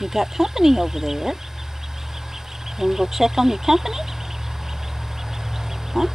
You got company over there. You want to go check on your company? Huh?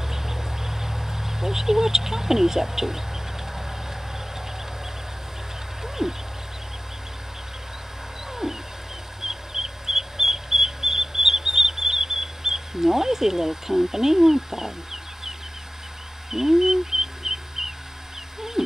Go see what your company's up to. Hmm. Hmm. Noisy little company, aren't they? Hmm. Hmm.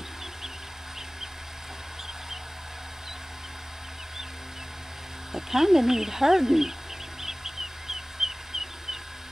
They kind of need herding.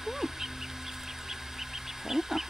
Hmm. Well.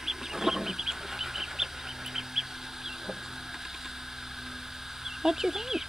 What do you think?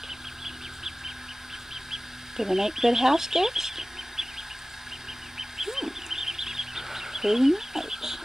Do they make good house guests? Hmm. Who knows?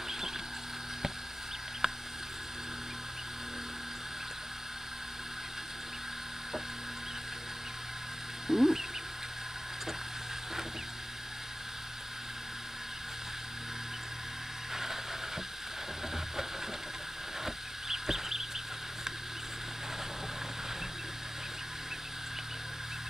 Hmm.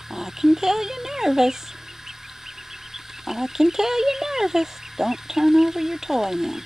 I can tell you're nervous. I can tell you're nervous. Don't turn over your toy now.